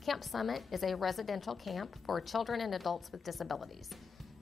Camp Summit is a residential camp for children and adults with disabilities.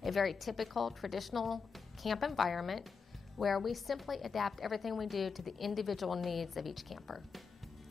A very typical traditional camp environment where we simply adapt everything we do to the individual needs of each camper.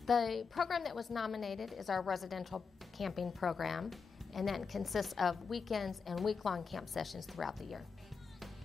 The program that was nominated is our residential camping program, and that consists of weekends and week long camp sessions throughout the year.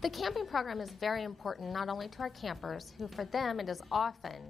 The camping program is very important not only to our campers, who for them it is often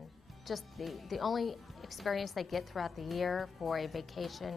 just the, the only experience they get throughout the year for a vacation,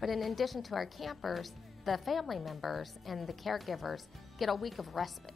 but in addition to our campers, the family members and the caregivers get a week of respite,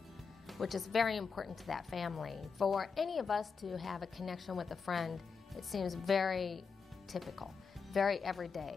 which is very important to that family. For any of us to have a connection with a friend, it seems very typical, very everyday.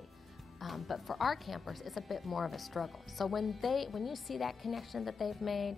Um, but for our campers, it's a bit more of a struggle. So when they, when you see that connection that they've made,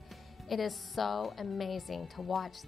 it is so amazing to watch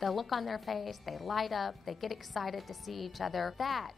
the look on their face. They light up. They get excited to see each other. That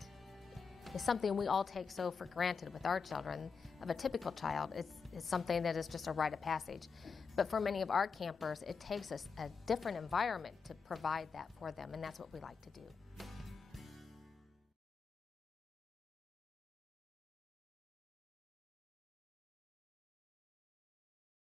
is something we all take so for granted with our children. Of a typical child, it's, it's something that is just a rite of passage. But for many of our campers, it takes us a different environment to provide that for them, and that's what we like to do.